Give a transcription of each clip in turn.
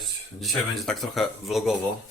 Cześć. Dzisiaj będzie tak trochę vlogowo,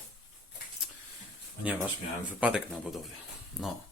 ponieważ miałem wypadek na budowie. No.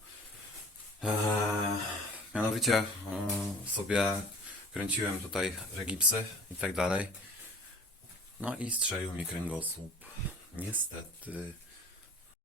Eee, mianowicie e, sobie kręciłem tutaj regipsy i tak dalej. No i strzelił mi kręgosłup. Niestety.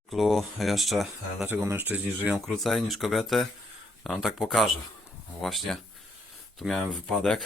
Klu jeszcze, e, dlaczego mężczyźni żyją krócej niż kobiety? Ja wam tak pokażę. Właśnie tu miałem wypadek.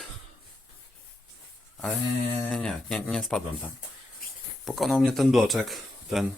Ale nie, nie, nie, nie, nie, nie spadłem tam. Pokonał mnie ten bloczek, ten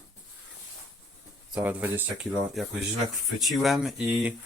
całe 20 kg jakoś źle chwyciłem i,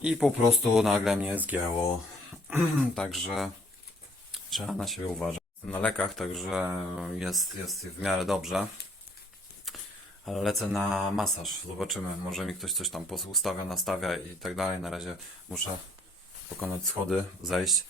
i po prostu nagle mnie zgięło. także trzeba na siebie uważać. Na lekach, także jest, jest w miarę dobrze. Ale lecę na masaż, zobaczymy. Może mi ktoś coś tam ustawia, nastawia i tak dalej. Na razie muszę pokonać schody, zejść.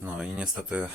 No i niestety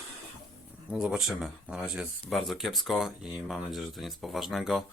no zobaczymy. Na razie jest bardzo kiepsko i mam nadzieję, że to nic poważnego.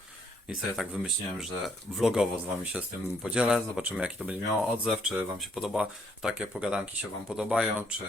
I sobie tak wymyśliłem, że vlogowo z Wami się z tym podzielę. Zobaczymy, jaki to będzie miało odzew, czy Wam się podoba, takie pogadanki się Wam podobają, czy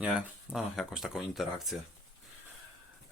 nie. No, jakąś taką interakcję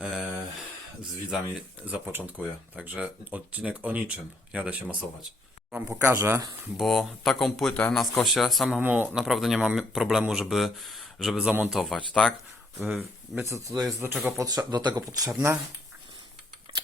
e, z widzami zapoczątkuję. Także odcinek o niczym. Jadę się masować. Wam pokażę, bo taką płytę na skosie samemu naprawdę nie mam problemu, żeby, żeby zamontować, tak? Y, Wiecie co to jest do, czego do tego potrzebne?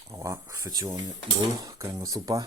Oła, chwyciło mnie ból kręgosłupa.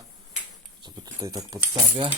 Sobie tutaj tak podstawię.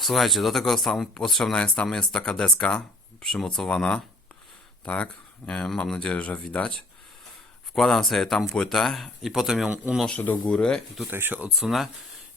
Słuchajcie, do tego sam potrzebna jest tam jest taka deska przymocowana. Tak? Nie wiem, mam nadzieję, że widać. Wkładam sobie tam płytę i potem ją unoszę do góry i tutaj się odsunę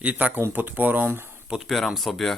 i taką podporą podpieram sobie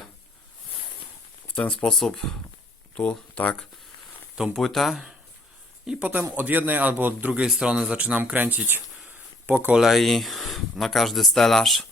w ten sposób tu, tak, tą płytę i potem od jednej albo od drugiej strony zaczynam kręcić po kolei na każdy stelaż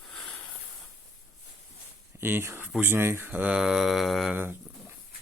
i później e,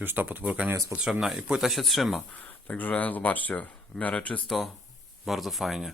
już ta podpórka nie jest potrzebna i płyta się trzyma. Także zobaczcie, w miarę czysto, bardzo fajnie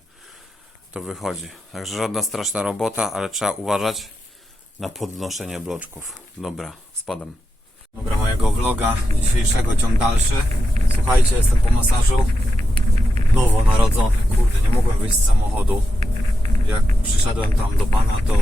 to wychodzi. Także żadna straszna robota, ale trzeba uważać na podnoszenie bloczków. Dobra, spadam. Dobra, mojego vloga dzisiejszego ciąg dalszy. Słuchajcie, jestem po masażu. Nowonarodzony. Kurde, nie mogłem wyjść z samochodu. Jak przyszedłem tam do pana, to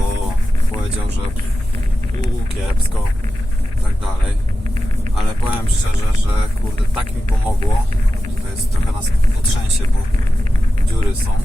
powiedział, że u, kiepsko, tak dalej. Ale powiem szczerze, że kurde, tak mi pomogło. To jest trochę nas potrzęsie, bo dziury są.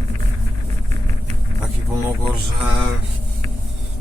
Tak mi pomogło, że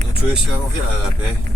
no, czuję się o wiele lepiej.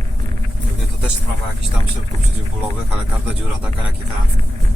Pewnie to też sprawa jakichś tam środków przeciwbólowych, ale każda dziura taka jak jechałem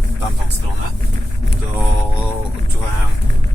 w tamtą stronę, to odczuwałem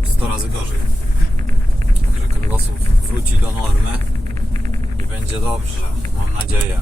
100 razy gorzej. Także kręgosłup wróci do normy i będzie dobrze, mam nadzieję.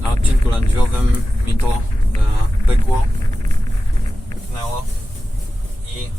Na odcinku lędźwiowym mi to e, pykło, pyknęło i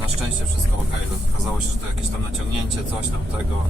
na szczęście wszystko ok. Okazało się, że to jakieś tam naciągnięcie, coś tam tego.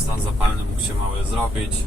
Stan zapalny mógł się mały zrobić.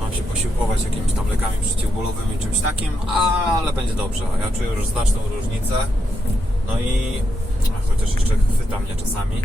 Mam się posiłkować jakimiś tam lekami przeciwbólowymi, czymś takim, ale będzie dobrze. Ja czuję już znaczną różnicę. No i chociaż jeszcze chwyta mnie czasami.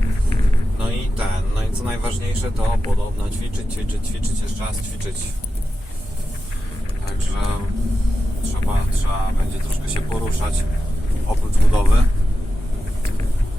No i ten, no i co najważniejsze to podobno ćwiczyć, ćwiczyć, ćwiczyć, jeszcze raz ćwiczyć. Także trzeba, trzeba będzie troszkę się poruszać oprócz budowy.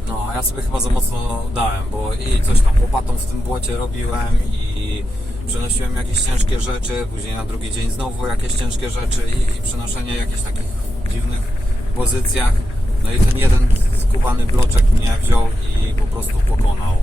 No, a ja sobie chyba za mocno dałem, bo i coś łopatą w tym błocie robiłem i przenosiłem jakieś ciężkie rzeczy, później na drugi dzień znowu jakieś ciężkie rzeczy i, i przenoszenie jakichś takich dziwnych pozycjach. No i ten jeden skubany bloczek mnie wziął i po prostu pokonał.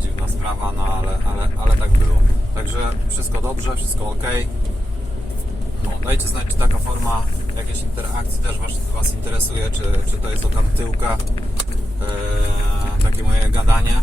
Dziwna sprawa, no ale, ale, ale tak było. Także wszystko dobrze, wszystko ok. No, dajcie znać, czy taka forma jakiejś interakcji też Was, was interesuje, czy, czy to jest okam tyłka, eee, takie moje gadanie.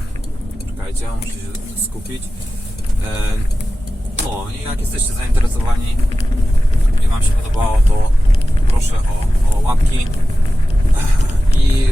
Czekajcie, muszę się skupić. No i jak jesteście zainteresowani i Wam się podobało, to proszę o, o łapki i,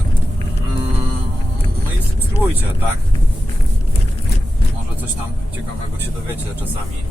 mm, no i subskrybujcie, tak? Może coś tam ciekawego się dowiecie czasami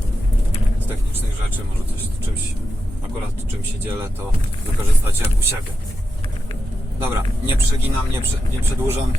z technicznych rzeczy, może coś czymś, akurat czym się dzielę, to wykorzystacie u siebie. Dobra, nie przeginam, nie, prze, nie przedłużam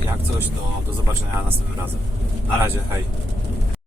i jak coś, to do zobaczenia następnym razem. Na razie, hej.